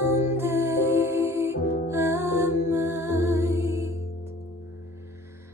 Someday I might.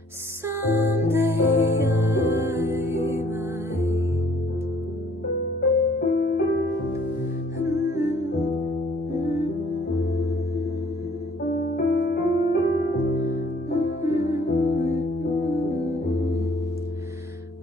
Someday I might.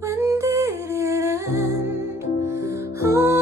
When did it end? All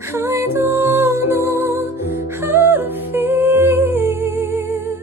I don't know how to feel,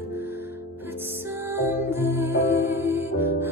but someday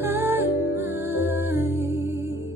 I might.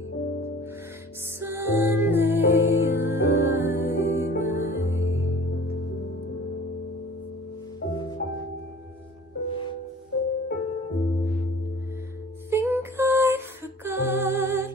Someday I might. Think I forgot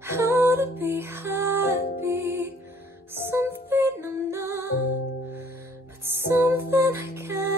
how to be happy. I can